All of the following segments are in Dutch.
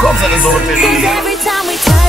comes every time we turn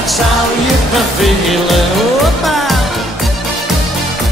dat zou je vervelen, hoppa.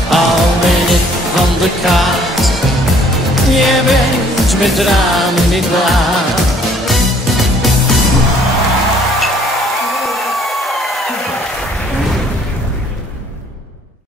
Al ben ik van de kaart, je bent met tranen niet waard.